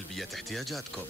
تلبية احتياجاتكم.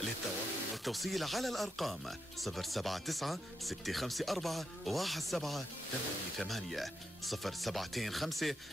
للتواصل والتوصيل على الأرقام 079 654 1788 075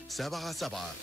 77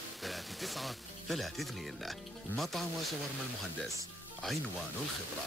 39 32 مطعم وشاورما المهندس عنوان الخبرة.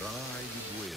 راعي عليه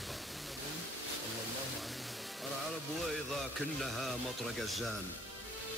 البويضة كنها مطرق الزان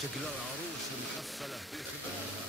تقلى العروس محفلة بخباها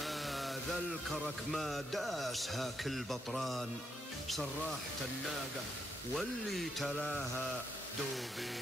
هذا الكرك ما داسها كل بطران. صراحة الناقة واللي تلاها دوبي.